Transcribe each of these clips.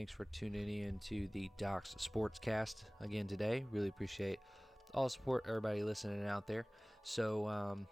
Thanks for tuning in to the Docs Sportscast again today. Really appreciate all support, everybody listening out there. So, um,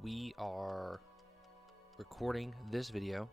we are recording this video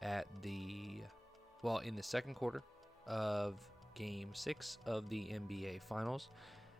at the, well, in the second quarter of game six of the NBA Finals.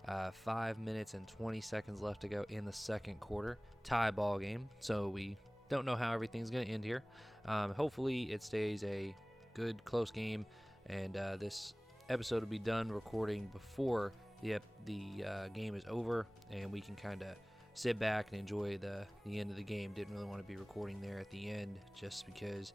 Uh, five minutes and 20 seconds left to go in the second quarter. Tie ball game. So we don't know how everything's going to end here. Um, hopefully, it stays a good, close game, and uh, this episode will be done recording before the the uh, game is over, and we can kind of sit back and enjoy the the end of the game. Didn't really want to be recording there at the end just because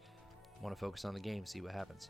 I want to focus on the game, see what happens.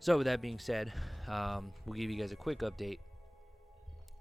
So, with that being said, um, we'll give you guys a quick update.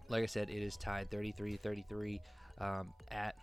Like I said, it is tied 33 33 um, at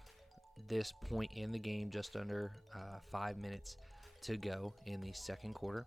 this point in the game, just under uh, five minutes to go in the second quarter.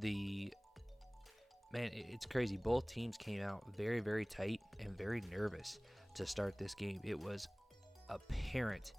The man, it's crazy. Both teams came out very, very tight and very nervous to start this game. It was apparent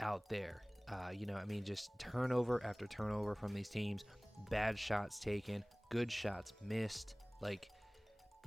out there. Uh, you know, I mean, just turnover after turnover from these teams, bad shots taken, good shots missed. Like,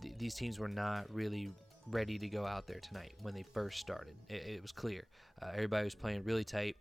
th- these teams were not really ready to go out there tonight when they first started. It, it was clear. Uh, everybody was playing really tight.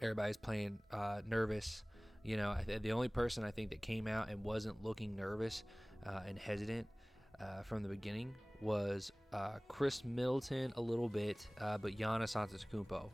Everybody's playing uh, nervous. You know, the only person I think that came out and wasn't looking nervous uh, and hesitant uh, from the beginning was uh, Khris Middleton a little bit, uh, but Giannis Antetokounmpo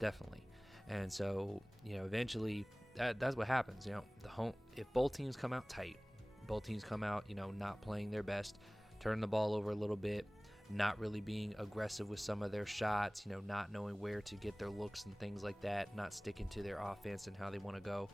definitely. And so, you know, eventually that, that's what happens. You know, the home if both teams come out tight, both teams come out, you know, not playing their best, turn the ball over a little bit, not really being aggressive with some of their shots, you know, not knowing where to get their looks and things like that, not sticking to their offense and how they want to go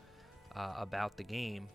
uh, about the game,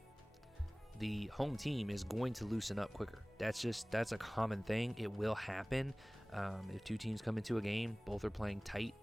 the home team is going to loosen up quicker. That's just that's a common thing. It will happen. Um, if two teams come into a game, both are playing tight.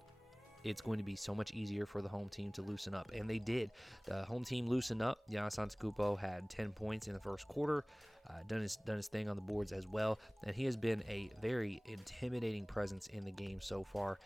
It's going to be so much easier for the home team to loosen up, and they did. The home team loosened up. Giannis Antetokounmpo had 10 points in the first quarter uh, done his done his thing on the boards as well, and he has been a very intimidating presence in the game so far.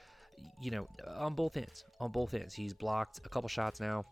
You know, on both ends, on both ends, he's blocked a couple shots now.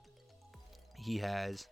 He has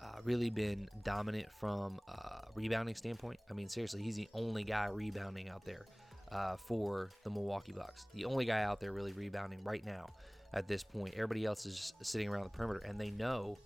uh, really been dominant from a rebounding standpoint. I mean, seriously, he's the only guy rebounding out there uh, for the Milwaukee Bucks. The only guy out there really rebounding right now at this point. Everybody else is sitting around the perimeter, and they know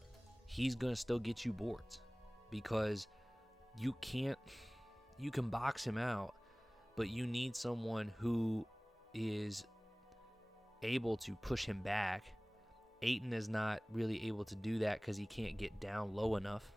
he's going to still get you boards because you can't you can box him out, but you need someone who is able to push him back. Ayton is not really able to do that because he can't get down low enough.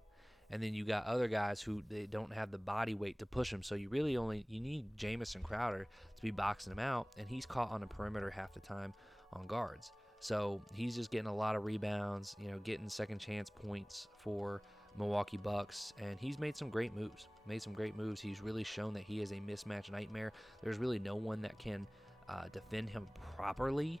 And then you got other guys who they don't have the body weight to push him. So you really only you need Jamison Crowder to be boxing him out, and he's caught on the perimeter half the time on guards. So he's just getting a lot of rebounds, you know, getting second chance points for Milwaukee Bucks, and he's made some great moves. Made some great moves. He's really shown that he is a mismatch nightmare. There's really no one that can uh, defend him properly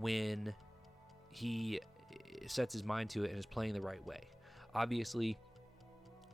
when he sets his mind to it and is playing the right way. Obviously,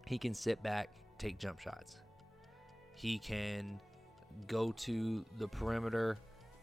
he can sit back, take jump shots. He can go to the perimeter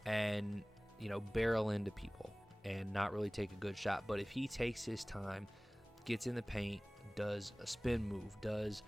and you know barrel into people and not really take a good shot. But if he takes his time, gets in the paint, does a spin move, does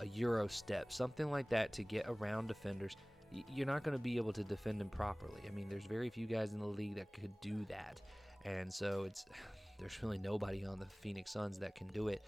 a euro step, something like that to get around defenders, you're not going to be able to defend him properly. I mean, there's very few guys in the league that could do that, and so it's there's really nobody on the Phoenix Suns that can do it.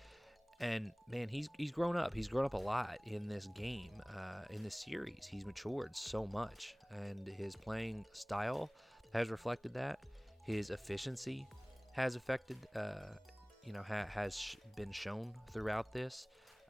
And man, he's he's grown up. He's grown up a lot in this game, uh, in this series. He's matured so much, and his playing style has reflected that. His efficiency has affected uh, you know ha- has sh- been shown throughout this.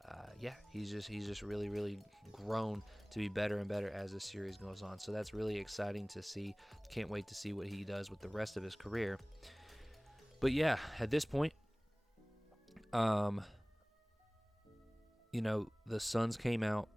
Uh, yeah, he's just he's just really really grown to be better and better as the series goes on. So that's really exciting to see. Can't wait to see what he does with the rest of his career. But yeah, at this point, um, you know the Suns came out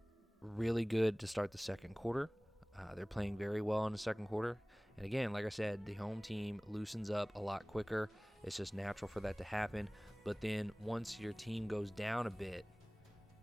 really good to start the second quarter. Uh, they're playing very well in the second quarter. And again, like I said, the home team loosens up a lot quicker. It's just natural for that to happen. But then once your team goes down a bit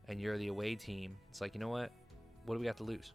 and you're the away team, it's like, you know what? What do we got to lose?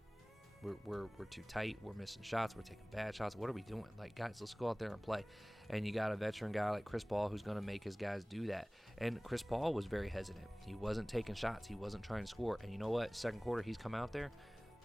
We're, we're, we're too tight. We're missing shots. We're taking bad shots. What are we doing? Like, guys, let's go out there and play. And you got a veteran guy like Chris Paul who's going to make his guys do that. And Chris Paul was very hesitant. He wasn't taking shots. He wasn't trying to score. And you know what? Second quarter, he's come out there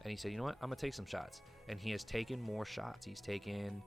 and he said, you know what? I'm going to take some shots. And he has taken more shots. He's taken,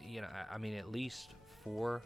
you know, I mean, at least four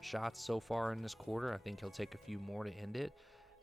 shots so far in this quarter. I think he'll take a few more to end it.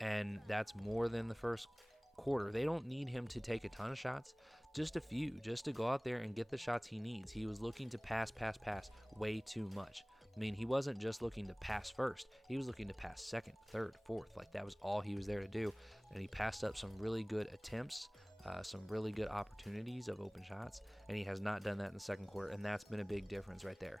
And that's more than the first quarter. They don't need him to take a ton of shots, just a few, just to go out there and get the shots he needs. He was looking to pass, pass, pass way too much. I mean, he wasn't just looking to pass first, he was looking to pass second, third, fourth. Like that was all he was there to do. And he passed up some really good attempts. Uh, some really good opportunities of open shots, and he has not done that in the second quarter, and that's been a big difference right there.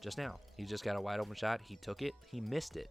Just now, he just got a wide open shot. He took it. He missed it,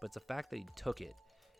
but the fact that he took it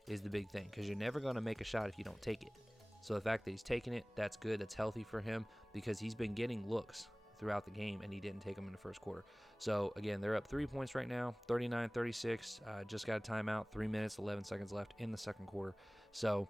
is the big thing because you're never going to make a shot if you don't take it. So the fact that he's taking it, that's good. That's healthy for him because he's been getting looks throughout the game and he didn't take them in the first quarter. So again, they're up three points right now 39 36. Uh, just got a timeout, three minutes, 11 seconds left in the second quarter. So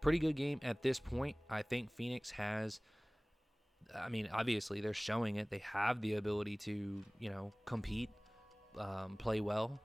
pretty good game at this point. I think Phoenix has. I mean, obviously they're showing it. They have the ability to, you know, compete, um, play well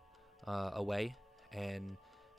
uh, away, and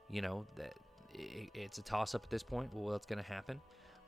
you know that it, it's a toss up at this point. Well, what's going to happen?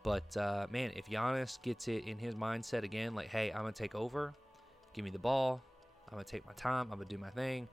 But uh, man, if Giannis gets it in his mindset again, like, hey, I'm gonna take over, give me the ball, I'm gonna take my time, I'm gonna do my thing,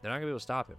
they're not gonna be able to stop him.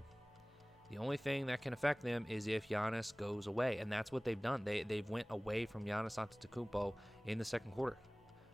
The only thing that can affect them is if Giannis goes away, and that's what they've done. They they've went away from Giannis Antetokounmpo in the second quarter.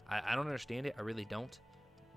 I, I don't understand it. I really don't,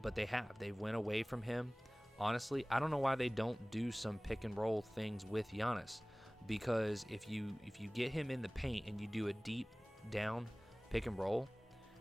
but they have. They went away from him. Honestly, I don't know why they don't do some pick and roll things with Giannis because if you if you get him in the paint and you do a deep down pick and roll,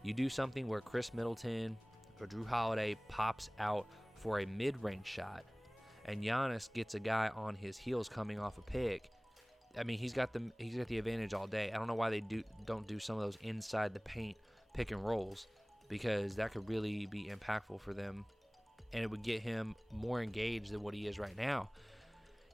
you do something where Khris Middleton or Jrue Holiday pops out for a mid-range shot, and Giannis gets a guy on his heels coming off a pick. I mean, he's got the he's got the advantage all day. I don't know why they do don't do some of those inside the paint pick and rolls because that could really be impactful for them, and it would get him more engaged than what he is right now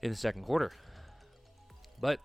in the second quarter. But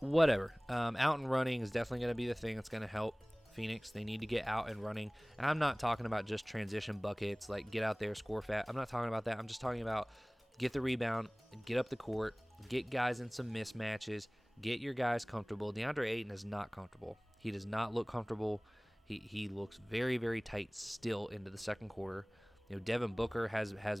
whatever. Um, out and running is definitely going to be the thing that's going to help Phoenix. They need to get out and running. And I'm not talking about just transition buckets, like get out there, score fat. I'm not talking about that. I'm just talking about get the rebound, get up the court, get guys in some mismatches, get your guys comfortable. DeAndre Ayton is not comfortable. He does not look comfortable. He, he looks very, very tight still into the second quarter. You know, Devin Booker has has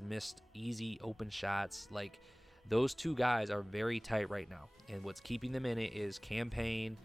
missed easy open shots. Like those two guys are very tight right now, and what's keeping them in it is Cam Payne,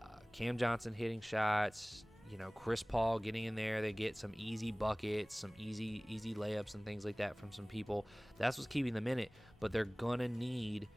uh, Cam Johnson hitting shots. You know, Chris Paul getting in there. They get some easy buckets, some easy easy layups, and things like that from some people. That's what's keeping them in it. But they're gonna need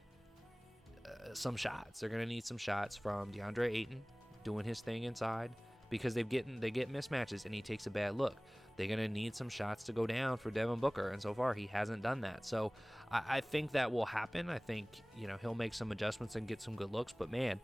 uh, some shots. They're gonna need some shots from DeAndre Ayton doing his thing inside because they've getting they get mismatches and he takes a bad look. They're gonna need some shots to go down for Devin Booker, and so far he hasn't done that. So I, I think that will happen. I think you know he'll make some adjustments and get some good looks. But man,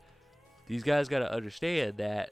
these guys got to understand that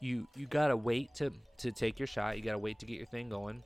you you gotta wait to to take your shot. You gotta wait to get your thing going,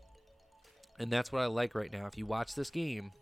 and that's what I like right now. If you watch this game,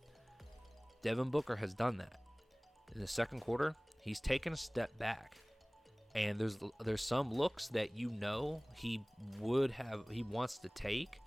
Devin Booker has done that. In the second quarter, he's taken a step back and there's there's some looks that you know he would have he wants to take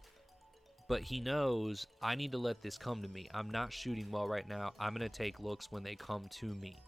but he knows I need to let this come to me. I'm not shooting well right now. I'm going to take looks when they come to me.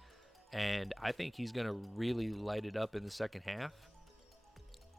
And I think he's going to really light it up in the second half.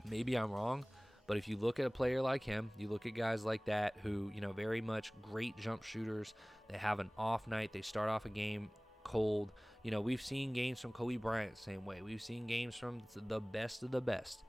Maybe I'm wrong, but if you look at a player like him, you look at guys like that who, you know, very much great jump shooters. They have an off night. They start off a game cold. You know, we've seen games from Kobe Bryant same way. We've seen games from the best of the best.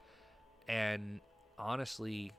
And honestly,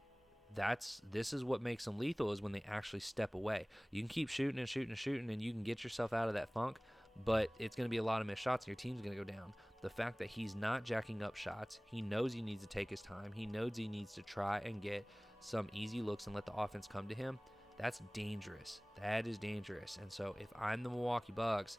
that's this is what makes them lethal is when they actually step away. You can keep shooting and shooting and shooting and you can get yourself out of that funk, but it's going to be a lot of missed shots and your team's going to go down. The fact that he's not jacking up shots, he knows he needs to take his time. He knows he needs to try and get some easy looks and let the offense come to him. That's dangerous. That is dangerous. And so if I'm the Milwaukee Bucks,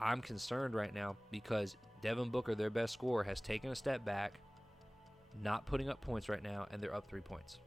I'm concerned right now because Devin Booker, their best scorer, has taken a step back, not putting up points right now, and they're up three points.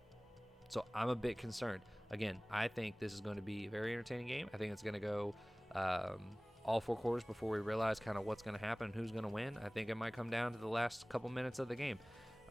So I'm a bit concerned. Again, I think this is going to be a very entertaining game. I think it's going to go um, all four quarters before we realize kind of what's going to happen and who's going to win. I think it might come down to the last couple minutes of the game.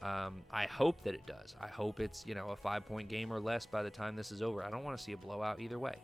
Um, I hope that it does. I hope it's you know a five point game or less by the time this is over. I don't want to see a blowout either way.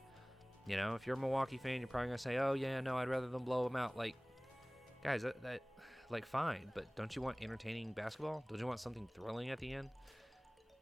You know, if you're a Milwaukee fan, you're probably gonna say, "Oh yeah, no, I'd rather them blow them out." Like, guys, that, that like fine, but don't you want entertaining basketball? Don't you want something thrilling at the end?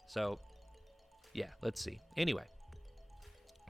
So, yeah, let's see. Anyway,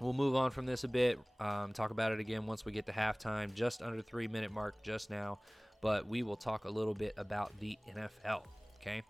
we'll move on from this a bit. Um, talk about it again once we get to halftime. Just under three minute mark just now, but we will talk a little bit about the NFL. Okay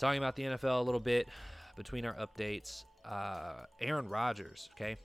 talking about the NFL a little bit between our updates. Uh, Aaron Rodgers, okay?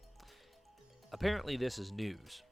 Apparently, this is news,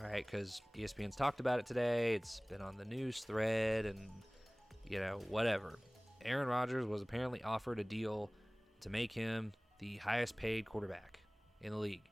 all right? Because ESPN's talked about it today. It's been on the news thread and, you know, whatever. Aaron Rodgers was apparently offered a deal to make him the highest paid quarterback in the league.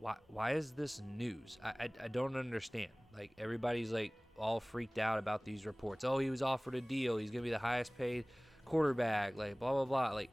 Why, why is this news? I, I, I don't understand. Like, everybody's like, all freaked out about these reports. Oh, he was offered a deal. He's going to be the highest paid quarterback. Like, blah, blah, blah. Like,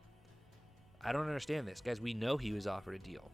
I don't understand this. Guys, we know he was offered a deal.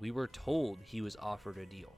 We were told he was offered a deal.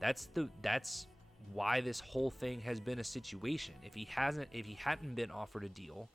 That's the that's why this whole thing has been a situation. If he hasn't if he hadn't been offered a deal,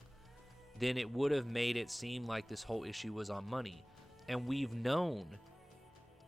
then it would have made it seem like this whole issue was on money. And we've known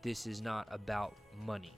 this is not about money.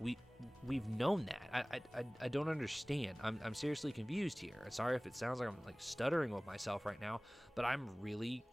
We we've known that. I, I, I don't understand. I'm, I'm seriously confused here. Sorry if it sounds like I'm like stuttering with myself right now, but I'm really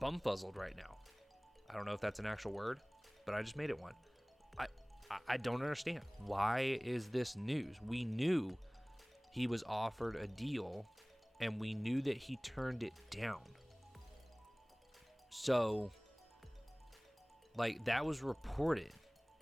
bumfuzzled right now. I don't know if that's an actual word, but I just made it one. I, I, don't understand. Why is this news? We knew he was offered a deal and we knew that he turned it down. So, like, that was reported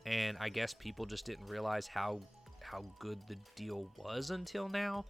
and I guess people just didn't realize how how good the deal was until now.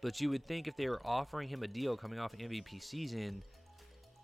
But you would think if they were offering him a deal coming off MVP season,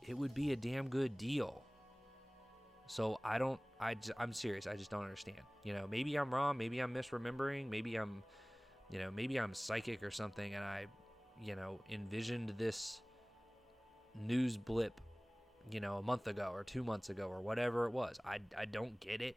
it would be a damn good deal. So I don't I I'm serious. I just don't understand. You know, maybe I'm wrong, maybe I'm misremembering, maybe I'm you know, maybe I'm psychic or something and I you know, envisioned this news blip, you know, a month ago or 2 months ago or whatever it was. I I don't get it.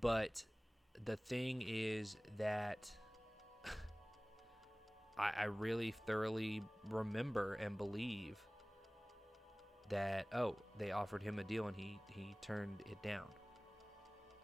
But the thing is that I, I really thoroughly remember and believe that oh they offered him a deal and he he turned it down.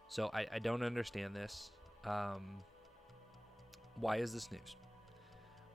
So I, I don't understand this. Um, why is this news?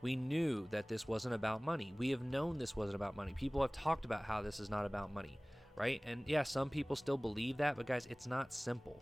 We knew that this wasn't about money. We have known this wasn't about money. People have talked about how this is not about money, right? And yeah, some people still believe that, but guys, it's not simple.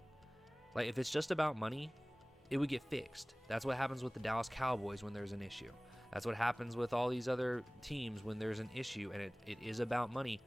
Like, if it's just about money, it would get fixed. That's what happens with the Dallas Cowboys when there's an issue. That's what happens with all these other teams when there's an issue and it, it is about money.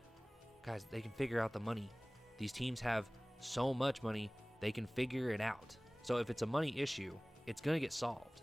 Guys, they can figure out the money. These teams have so much money, they can figure it out. So if it's a money issue, it's going to get solved.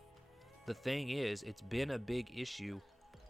The thing is, it's been a big issue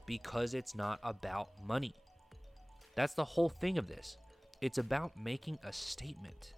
because it's not about money. That's the whole thing of this. It's about making a statement.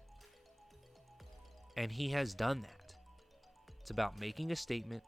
And he has done that. It's about making a statement,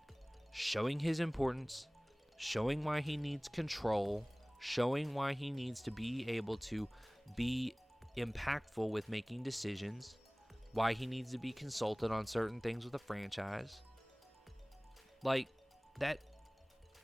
showing his importance, showing why he needs control, showing why he needs to be able to be impactful with making decisions, why he needs to be consulted on certain things with a franchise. Like that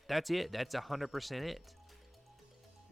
that's it. That's 100% it.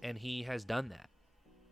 And he has done that.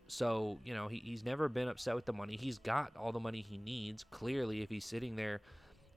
So, you know, he, he's never been upset with the money. He's got all the money he needs. Clearly, if he's sitting there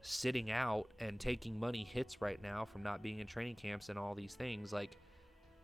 sitting out and taking money hits right now from not being in training camps and all these things, like,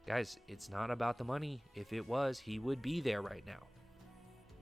guys, it's not about the money. If it was, he would be there right now.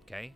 Okay?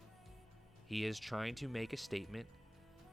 He is trying to make a statement.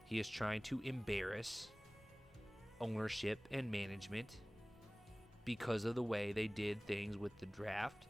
He is trying to embarrass ownership and management because of the way they did things with the draft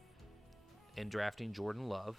and drafting Jordan Love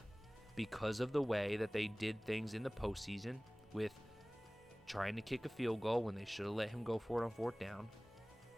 because of the way that they did things in the postseason with trying to kick a field goal when they should have let him go for it on fourth down.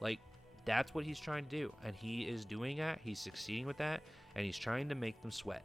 Like, that's what he's trying to do. And he is doing that. He's succeeding with that. And he's trying to make them sweat.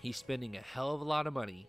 He's spending a hell of a lot of money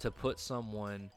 to put someone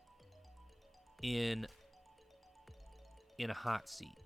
in in a hot seat.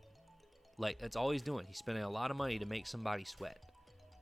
Like that's all he's doing. He's spending a lot of money to make somebody sweat.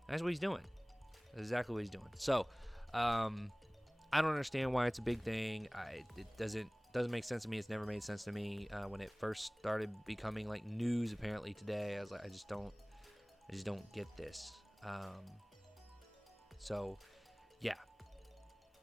That's what he's doing. That's exactly what he's doing. So, um, I, don't understand why it's a big thing. I it doesn't doesn't make sense to me. It's never made sense to me uh, when it first started becoming like news. Apparently today, I was like, I just don't, I just don't get this. Um, so, yeah.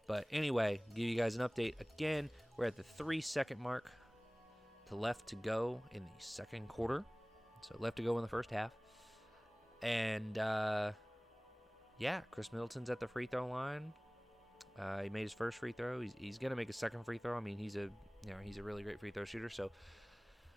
But anyway, give you guys an update again. We're at the three second mark to left to go in the second quarter. So left to go in the first half. And uh, yeah, Khris Middleton's at the free throw line. Uh, he made his first free throw. He's, he's gonna make a second free throw. I mean, he's a you know he's a really great free throw shooter. So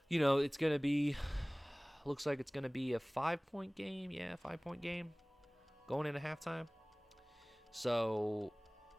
you know it's gonna be looks like it's gonna be a five point game. Yeah, five point game going into halftime. So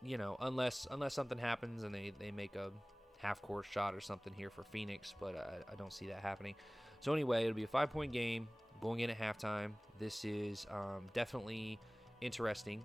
you know unless unless something happens and they they make a half court shot or something here for Phoenix, but I, I don't see that happening. So anyway, it'll be a five point game going in at halftime. This is um, definitely interesting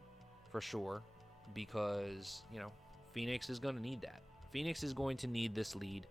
for sure because, you know, Phoenix is going to need that. Phoenix is going to need this lead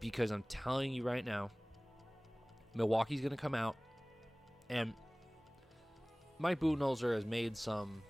because I'm telling you right now, Milwaukee's going to come out and Mike Budenholzer has made some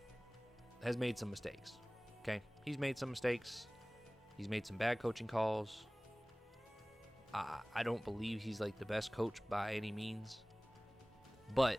has made some mistakes. Okay? He's made some mistakes. He's made some bad coaching calls. I, I don't believe he's like the best coach by any means. But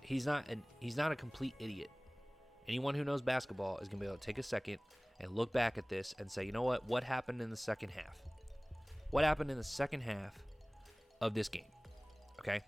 he's not an he's not a complete idiot. Anyone who knows basketball is to be able to take a second and look back at this and say, you know what? What happened in the second half? What happened in the second half of this game? Okay.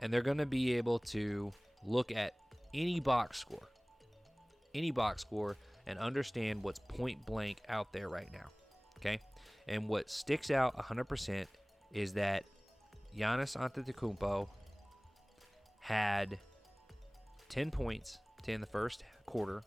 And they're to be able to look at any box score, any box score, and understand what's point blank out there right now. Okay. And what sticks out 100% is that Giannis Antetokounmpo had 10 points, 10 in the first quarter.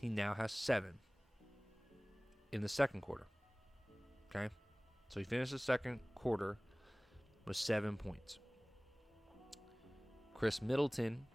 He now has seven in the second quarter. Okay? So he finished the second quarter with seven points. Khris Middleton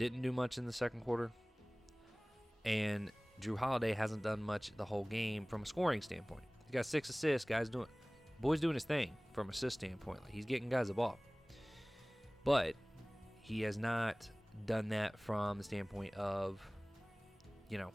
didn't do much in the second quarter. And Jrue Holiday hasn't done much the whole game from a scoring standpoint. He's got six assists. Guys doing, boy's doing his thing from assist standpoint. Like he's getting guys the ball, but he has not done that from the standpoint of, you know,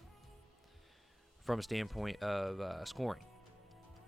from a standpoint of uh, scoring,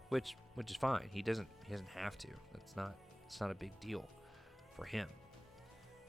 which which is fine. He doesn't he doesn't have to. That's not it's not a big deal for him.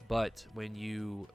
But when you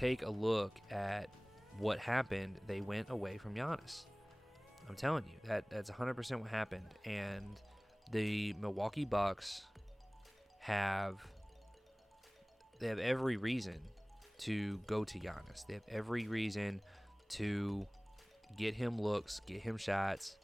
take a look at what happened, they went away from Giannis. I'm telling you that that's 100% what happened, and the Milwaukee Bucks have they have every reason to go to Giannis. They have every reason to get him looks, get him shots,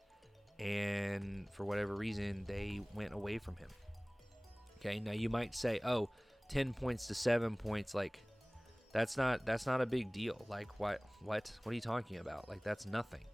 and for whatever reason, they went away from him. Okay, now you might say, "Oh, 10 points to 7 points like that's not that's not a big deal. Like what what what are you talking about? Like that's nothing.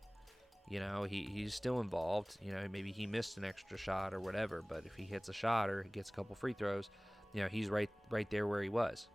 You know, he, he's still involved. You know, maybe he missed an extra shot or whatever, but if he hits a shot or he gets a couple free throws, you know, he's right right there where he was.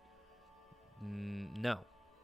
No,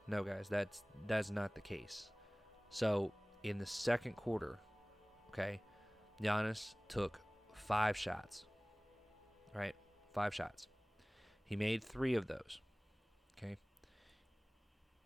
no, guys, that's that's not the case. So in the second quarter, okay, Giannis took five shots. Right, five shots. He made three of those. Okay.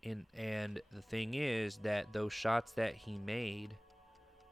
And and the thing is that those shots that he made,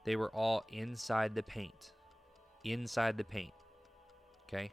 they were all inside the paint. Inside the paint. Okay.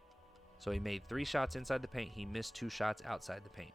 So he made three shots inside the paint. He missed two shots outside the paint.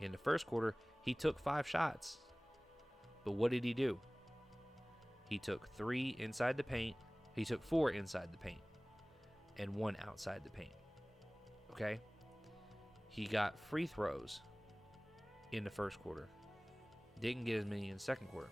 In the first quarter, he took five shots. But what did he do? He took three inside the paint. He took four inside the paint and one outside the paint. Okay? He got free throws in the first quarter. Didn't get as many in the second quarter.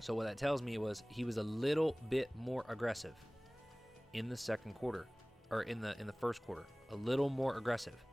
So what that tells me was he was a little bit more aggressive in the second quarter or in the in the first quarter, a little more aggressive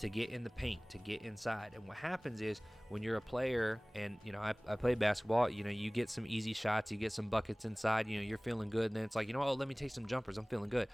to get in the paint, to get inside. And what happens is when you're a player and, you know, I, I play basketball, you know, you get some easy shots, you get some buckets inside, you know, you're feeling good. And then it's like, you know, oh, let me take some jumpers. I'm feeling good.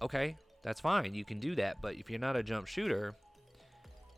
Okay, that's fine. You can do that. But if you're not a jump shooter,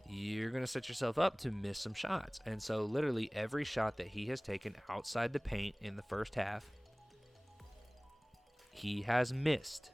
you're going to set yourself up to miss some shots. And so, literally, every shot that he has taken outside the paint in the first half, he has missed.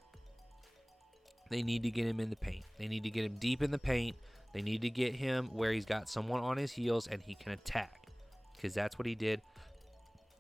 They need to get him in the paint. They need to get him deep in the paint They need to get him where he's got someone on his heels and he can attack because that's what he did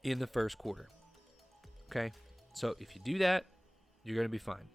in the first quarter. Okay? So if you do that, you're going to be fine.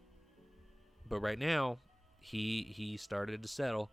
But right now, he he started to settle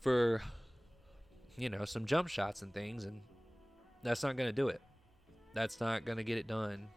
for you know, some jump shots and things and that's not going to do it. That's not going to get it done.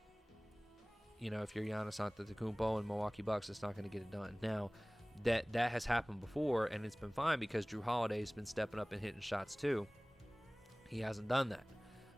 You know, if you're Giannis Antetokounmpo and Milwaukee Bucks, it's not going to get it done. Now, that that has happened before and it's been fine because Jrue Holiday's been stepping up and hitting shots too. He hasn't done that.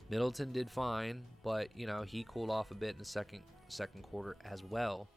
Middleton did fine, but you know he cooled off a bit in the second second quarter as well.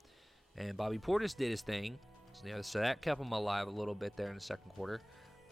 And Bobby Portis did his thing, so, you know, so that kept him alive a little bit there in the second quarter.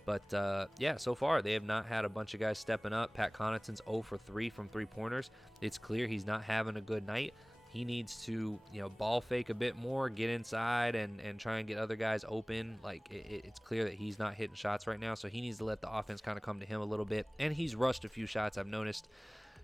But uh, yeah, so far they have not had a bunch of guys stepping up. Pat Connaughton's 0 for 3 from three pointers. It's clear he's not having a good night. He needs to, you know, ball fake a bit more, get inside, and and try and get other guys open. Like it, it's clear that he's not hitting shots right now, so he needs to let the offense kind of come to him a little bit. And he's rushed a few shots. I've noticed.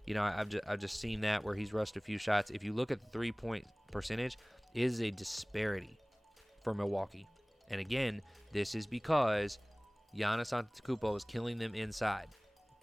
You know, I've just, I've just seen that where he's rushed a few shots. If you look at the three point percentage, is a disparity for Milwaukee. And again, this is because Giannis Antetokounmpo is killing them inside,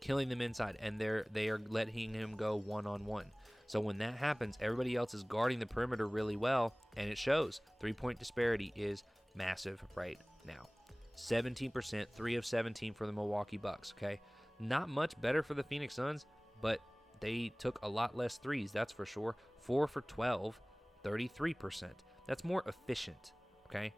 killing them inside, and they're they are letting him go one on one. So when that happens, everybody else is guarding the perimeter really well, and it shows. Three point disparity is massive right now. 17%, 3 of 17 for the Milwaukee Bucks, okay? Not much better for the Phoenix Suns, but they took a lot less threes, that's for sure. 4 for 12, 33%. That's more efficient, okay?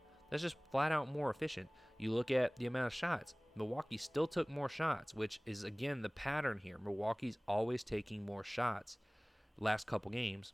That's just flat out more efficient. You look at the amount of shots. Milwaukee still took more shots, which is again the pattern here. Milwaukee's always taking more shots last couple games.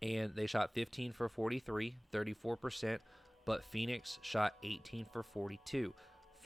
And they shot 15 for 43, 34%, but Phoenix shot 18 for 42,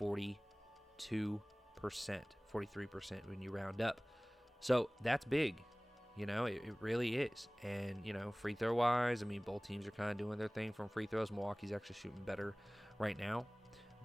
42%, 43% when you round up. So that's big. You know, it, it, really is. And, you know, free throw wise, I mean, both teams are kind of doing their thing from free throws. Milwaukee's actually shooting better right now.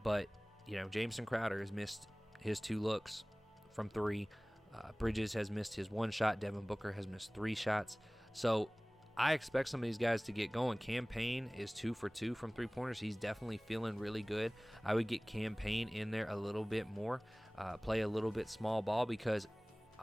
But, you know, Jameson Crowder has missed his two looks from three. Uh, Bridges has missed his one shot. Devin Booker has missed three shots. So I expect some of these guys to get going. Cam Payne is two for two from three pointers. He's definitely feeling really good. I would get Cam Payne in there a little bit more, uh, play a little bit small ball because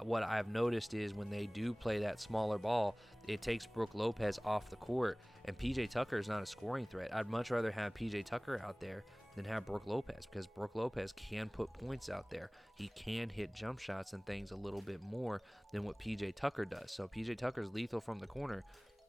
what I've noticed is when they do play that smaller ball, it takes Brook Lopez off the court, and PJ Tucker is not a scoring threat. I'd much rather have PJ Tucker out there than have Brook Lopez because Brook Lopez can put points out there. He can hit jump shots and things a little bit more than what PJ Tucker does. So PJ Tucker's lethal from the corner,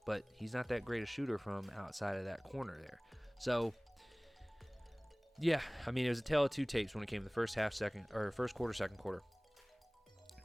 but he's not that great a shooter from outside of that corner there. So yeah, I mean it was a tale of two tapes when it came to the first half, second or first quarter, second quarter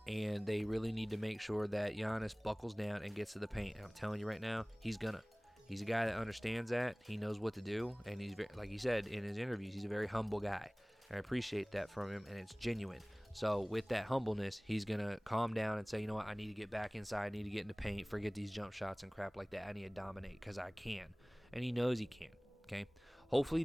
and they really need to make sure that Giannis buckles down and gets to the paint. And I'm telling you right now, he's gonna. He's a guy that understands that. He knows what to do, and he's very, like he said in his interviews, he's a very humble guy. I appreciate that from him, and it's genuine. So with that humbleness, he's gonna calm down and say, you know what, I need to get back inside. I need to get in the paint. Forget these jump shots and crap like that. I need to dominate because I can, and he knows he can. Okay. Hopefully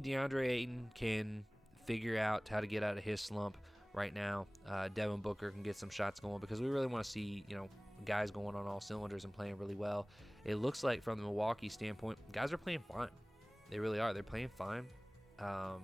DeAndre Ayton can figure out how to get out of his slump right now. Uh, Devin Booker can get some shots going because we really want to see, you know, guys going on all cylinders and playing really well. It looks like from the Milwaukee standpoint, guys are playing fine. They really are. They're playing fine. Um,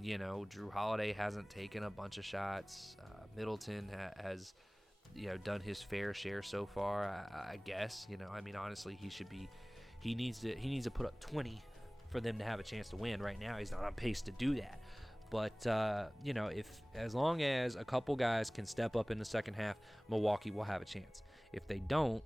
you know, Jrue Holiday hasn't taken a bunch of shots. Uh, Middleton ha- has, you know, done his fair share so far. I-, I guess. You know, I mean, honestly, he should be. He needs to. He needs to put up 20 for them to have a chance to win. Right now, he's not on pace to do that. But uh, you know, if as long as a couple guys can step up in the second half, Milwaukee will have a chance. If they don't,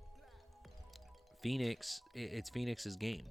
Phoenix, it's Phoenix's game.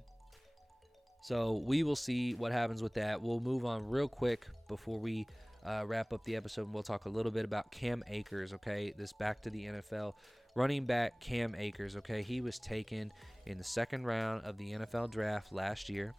So we will see what happens with that. We'll move on real quick before we uh, wrap up the episode. And we'll talk a little bit about Cam Akers. Okay, this back to the NFL running back Cam Akers. Okay, he was taken in the second round of the NFL draft last year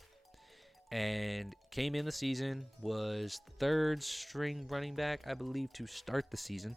and came in the season was third string running back, I believe, to start the season.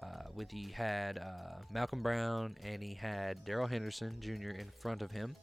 Uh, with he had uh, Malcolm Brown and he had Darrell Henderson Jr. in front of him.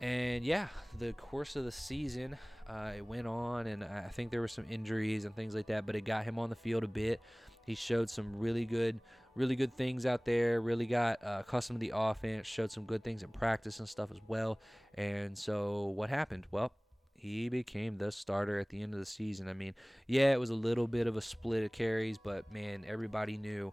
And yeah, the course of the season, uh, it went on, and I think there were some injuries and things like that, but it got him on the field a bit. He showed some really good, really good things out there. Really got uh, accustomed to the offense. Showed some good things in practice and stuff as well. And so what happened? Well, he became the starter at the end of the season. I mean, yeah, it was a little bit of a split of carries, but man, everybody knew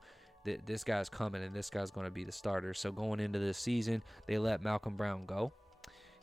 that this guy's coming and this guy's going to be the starter. So going into this season, they let Malcolm Brown go.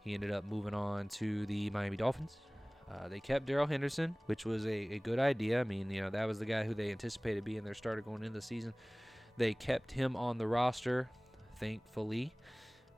He ended up moving on to the Miami Dolphins. Uh, they kept Darrell Henderson, which was a, a good idea. I mean, you know, that was the guy who they anticipated being their starter going into the season. They kept him on the roster, thankfully,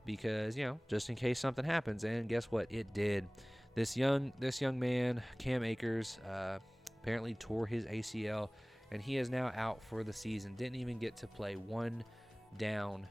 because, you know, just in case something happens. And guess what? It did. This young this young man, Cam Akers, uh, apparently tore his ACL, and he is now out for the season. Didn't even get to play one down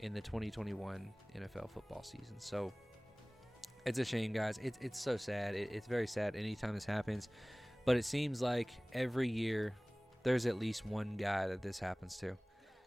in the 2021 NFL football season. So it's a shame, guys. It's it's so sad. It, it's very sad anytime this happens, but it seems like every year there's at least one guy that this happens to.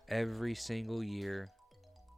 Every single year,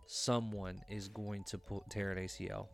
someone is going to pull, tear an ACL,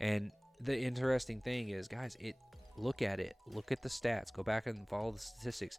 and the interesting thing is, guys, it look at it, look at the stats, go back and follow the statistics.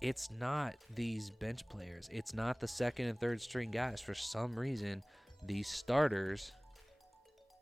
It's not these bench players. It's not the second and third string guys. For some reason, these starters,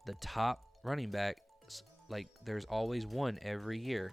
the top running back, like there's always one every year,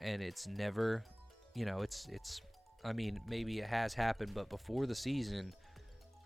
and it's never, you know, it's it's. I mean, maybe it has happened, but before the season,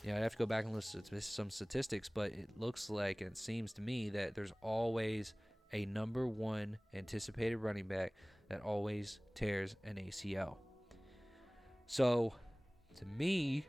you know, I'd have to go back and listen to some statistics, but it looks like and it seems to me that there's always a number one anticipated running back that always tears an ACL. So, to me,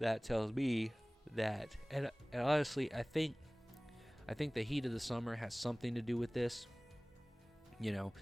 that tells me that, and, and honestly, I think, I think the heat of the summer has something to do with this. You know,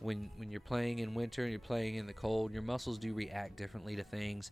when when you're playing in winter and you're playing in the cold, your muscles do react differently to things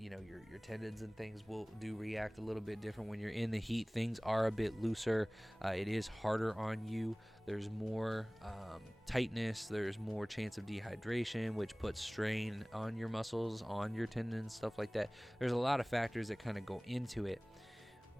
you know your your tendons and things will do react a little bit different when you're in the heat. Things are a bit looser. Uh, it is harder on you. There's more um, tightness. There's more chance of dehydration, which puts strain on your muscles, on your tendons, stuff like that. There's a lot of factors that kind of go into it,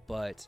but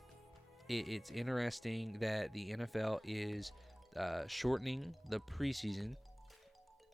it, it's interesting that the NFL is uh, shortening the preseason.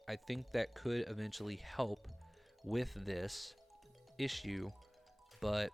I think that could eventually help with this issue, but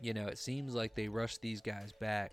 you know, it seems like they rush these guys back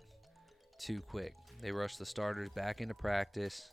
too quick. They rush the starters back into practice.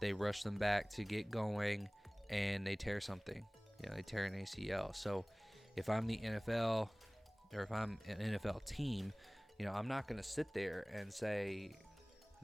They rush them back to get going and they tear something. You know, they tear an ACL. So if I'm the NFL or if I'm an NFL team, you know, I'm not going to sit there and say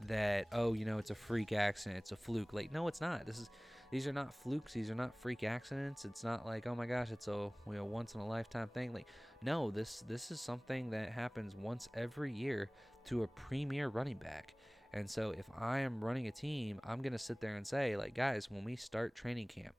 that, oh, you know, it's a freak accident, it's a fluke. Like, no, it's not. This is these are not flukes. These are not freak accidents. It's not like oh my gosh, it's a you know once in a lifetime thing. Like no, this this is something that happens once every year to a premier running back. And so if I am running a team, I'm gonna sit there and say like guys, when we start training camp,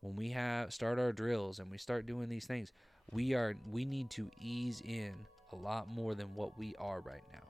when we have start our drills and we start doing these things, we are we need to ease in a lot more than what we are right now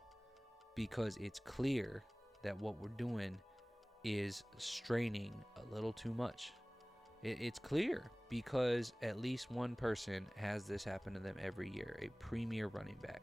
because it's clear that what we're doing is straining a little too much. It, it's clear because at least one person has this happen to them every year. A premier running back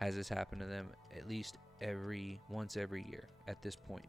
has this happen to them at least every once every year at this point.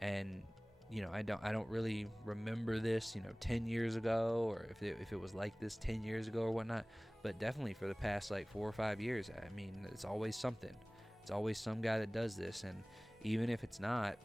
And you know, I don't I don't really remember this, you know, 10 years ago or if it, if it was like this 10 years ago or whatnot, but definitely for the past like 4 or 5 years, I mean, it's always something. It's always some guy that does this and even if it's not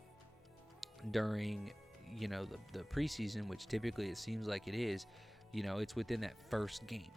during you know the, the preseason which typically it seems like it is you know it's within that first game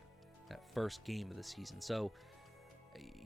that first game of the season so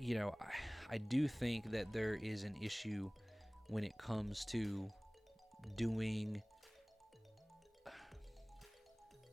you know I, I do think that there is an issue when it comes to doing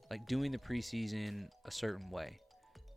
like doing the preseason a certain way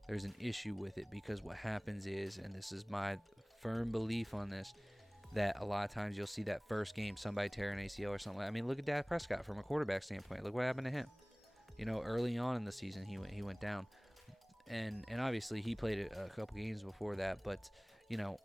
there's an issue with it because what happens is and this is my firm belief on this that a lot of times you'll see that first game somebody tear an ACL or something. I mean, look at Dak Prescott from a quarterback standpoint. Look what happened to him. You know, early on in the season he went he went down, and and obviously he played a couple games before that. But you know,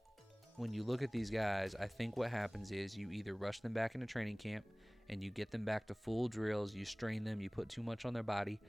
when you look at these guys, I think what happens is you either rush them back into training camp and you get them back to full drills. You strain them. You put too much on their body.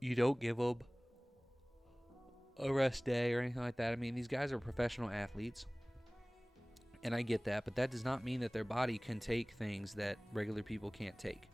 You don't give them a rest day or anything like that. I mean, these guys are professional athletes and I get that, but that does not mean that their body can take things that regular people can't take.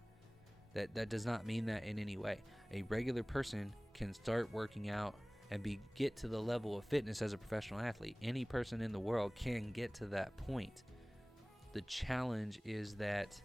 That that does not mean that in any way. A regular person can start working out and be get to the level of fitness as a professional athlete. Any person in the world can get to that point. The challenge is that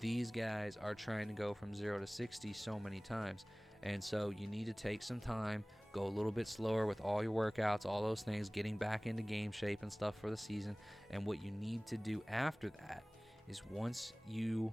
these guys are trying to go from 0 to 60 so many times. And so you need to take some time, go a little bit slower with all your workouts, all those things, getting back into game shape and stuff for the season. And what you need to do after that is once you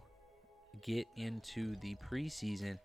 get into the preseason,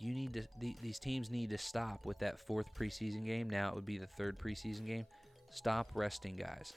you need to the, these teams need to stop with that fourth preseason game. Now it would be the third preseason game. Stop resting guys.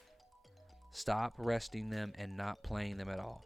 Stop resting them and not playing them at all.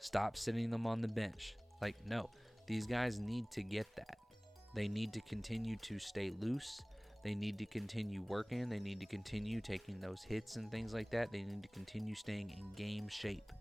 Stop sitting them on the bench. Like no, these guys need to get that. They need to continue to stay loose. They need to continue working. They need to continue taking those hits and things like that. They need to continue staying in game shape.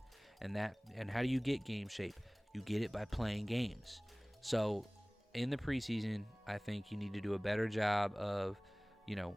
And that and how do you get game shape? You get it by playing games. So in the preseason, I think you need to do a better job of, you know,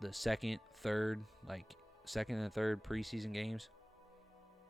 the second, third, like second and third preseason games.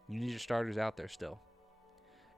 You need your starters out there still.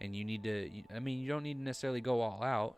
And you need to, I mean, you don't need to necessarily go all out,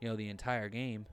you know, the entire game,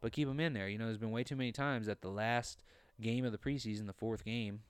but keep them in there. You know, there's been way too many times that the last game of the preseason, the fourth game,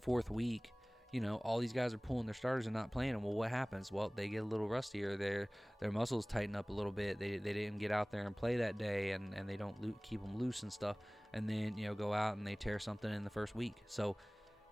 fourth week, you know, all these guys are pulling their starters and not playing them. Well, what happens? Well, they get a little rustier. their their muscles tighten up a little bit. They, they didn't get out there and play that day, and, and they don't lo- keep them loose and stuff. And then you know go out and they tear something in the first week. So,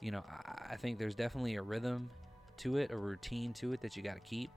you know, I, I think there's definitely a rhythm to it, a routine to it that you got to keep.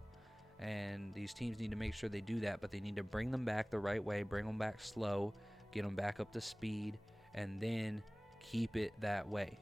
And these teams need to make sure they do that, but they need to bring them back the right way, bring them back slow, get them back up to speed, and then keep it that way.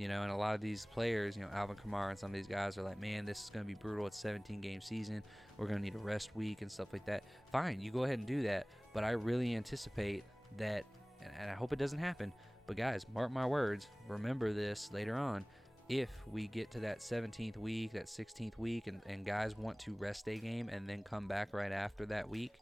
You know, and a lot of these players, you know, Alvin Kamara and some of these guys are like, man, this is going to be brutal. It's 17 game season. We're going to need a rest week and stuff like that. Fine, you go ahead and do that. But I really anticipate that, and I hope it doesn't happen. But guys, mark my words. Remember this later on. If we get to that 17th week, that 16th week, and, and guys want to rest a game and then come back right after that week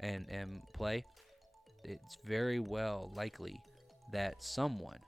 and, and play, it's very well likely that someone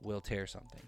will tear something.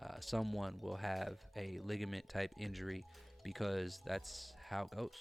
Uh, someone will have a ligament type injury because that's how it goes.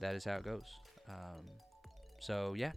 That is how it goes. Um, so yeah.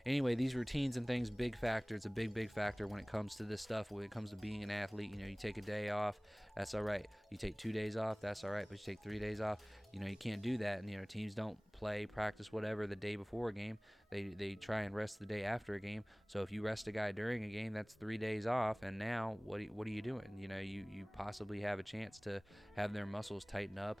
Anyway, these routines and things, big factor. It's a big, big factor when it comes to this stuff. When it comes to being an athlete, you know, you take a day off, that's all right. You take two days off, that's all right. But you take three days off, you know, you can't do that. And you know, teams don't play, practice, whatever the day before a game. They they try and rest the day after a game. So if you rest a guy during a game, that's three days off. And now what what are you doing? You know, you you possibly have a chance to have their muscles tighten up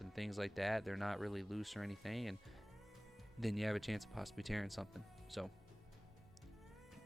and things like that. They're not really loose or anything, and then you have a chance of possibly tearing something. So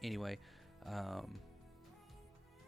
anyway, um,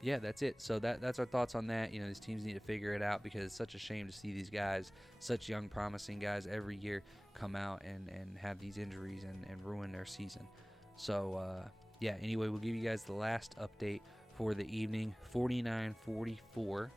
yeah, that's it. So that that's our thoughts on that. You know, these teams need to figure it out because it's such a shame to see these guys, such young, promising guys, every year come out and, and have these injuries and, and ruin their season. So, uh, yeah, anyway, we'll give you guys the last update for the evening 49 44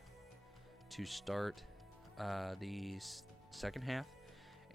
to start uh, the second half.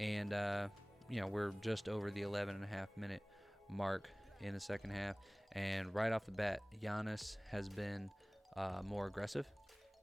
And, uh, you know, we're just over the 11 and a half minute mark in the second half. And right off the bat, Giannis has been uh, more aggressive.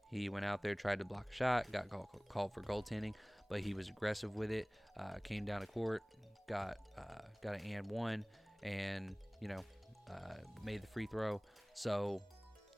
He went out there, tried to block a shot, got call, called for goaltending, but he was aggressive with it. Uh, came down to court, got uh, got an and one, and you know uh, made the free throw. So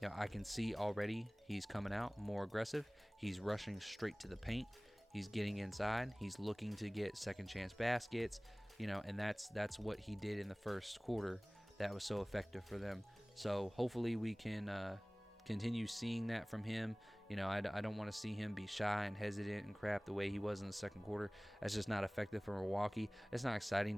you know I can see already he's coming out more aggressive. He's rushing straight to the paint. He's getting inside. He's looking to get second chance baskets. You know, and that's that's what he did in the first quarter. That was so effective for them. So hopefully we can uh, continue seeing that from him. You know, I, I don't want to see him be shy and hesitant and crap the way he was in the second quarter. That's just not effective for Milwaukee. It's not exciting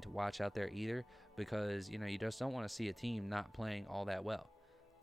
to watch out there either because you know you just don't want to see a team not playing all that well.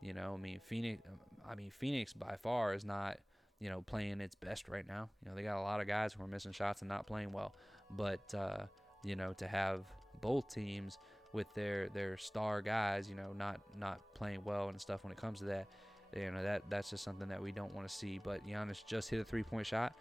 You know, I mean Phoenix. I mean Phoenix by far is not you know playing its best right now. You know they got a lot of guys who are missing shots and not playing well. But uh, you know to have both teams with their their star guys, you know, not not playing well and stuff when it comes to that you know that that's just something that we don't want to see. But Giannis just hit a three point shot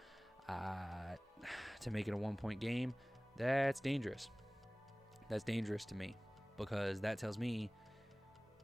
uh, to make it a one point game. That's dangerous. That's dangerous to me because that tells me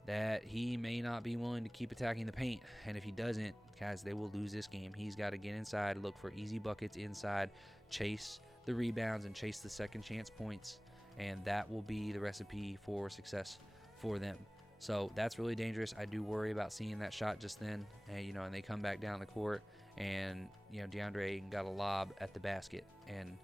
that he may not be willing to keep attacking the paint. And if he doesn't, guys, they will lose this game. He's got to get inside, look for easy buckets inside, chase the rebounds, and chase the second chance points. And that will be the recipe for success for them. So that's really dangerous. I do worry about seeing that shot just then, and you know, and they come back down the court, and you know, DeAndre got a lob at the basket, and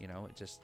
you know, it just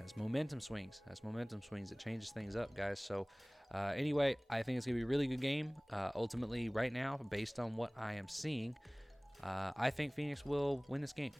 has momentum swings. Has momentum swings. It changes things up, guys. So. Uh, anyway, I think it's to be a really good game. Uh, ultimately, right now, based on what I am seeing, uh, I think Phoenix will win this game.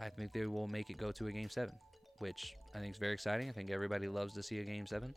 I think they will make it go to a game seven, which I think is very exciting. I think everybody loves to see a game seven.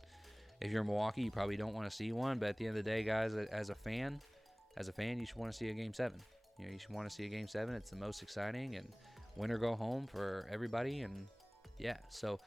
If you're Milwaukee, you probably don't want to see one, but at the end of the day, guys, as a fan, as a fan, you should want to see a game seven. You know, you should want to see a game seven. It's the most exciting and win or go home for everybody. And yeah, so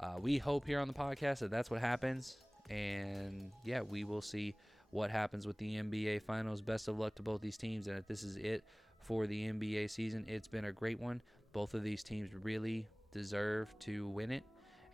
uh, we hope here on the podcast that that's what happens. And yeah, we will see what happens with the NBA Finals. Best of luck to both these teams. And if this is it for the NBA season, it's been a great one. Both of these teams really deserve to win it.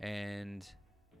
And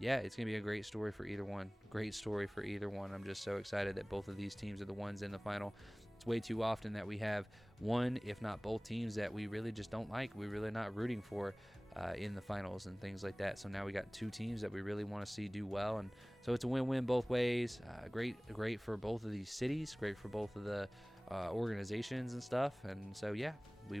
yeah, it's going to be a great story for either one. Great story for either one. I'm just so excited that both of these teams are the ones in the final. It's way too often that we have one, if not both teams that we really just don't like. We're really not rooting for uh, in the finals and things like that. So now we got two teams that we really want to see do well, and so it's a win-win both ways. Uh, great, great for both of these cities. Great for both of the uh, organizations and stuff. And so yeah, we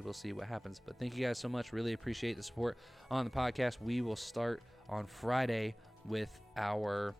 will see what happens. But thank you guys so much. Really appreciate the support on the podcast. We will start on Friday with our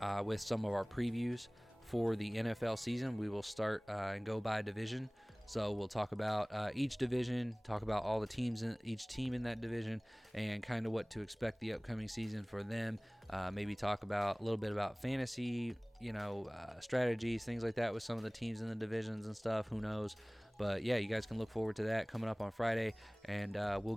uh, with some of our previews for the NFL season. We will start uh, and go by division. So we'll talk about uh, each division, talk about all the teams in each team in that division, and kind of what to expect the upcoming season for them. Uh, maybe talk about a little bit about fantasy, you know, uh, strategies, things like that with some of the teams in the divisions and stuff. Who knows? But yeah, you guys can look forward to that coming up on Friday, and uh, we'll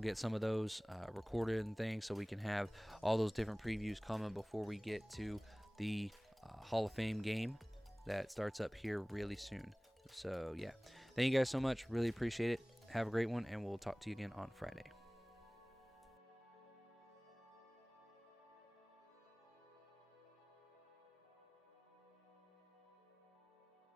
get some of those uh, recorded and things so we can have all those different previews coming before we get to the uh, Hall of Fame game that starts up here really soon. So yeah, thank you guys so much. Really appreciate it. Have a great one, and we'll talk to you again on Friday.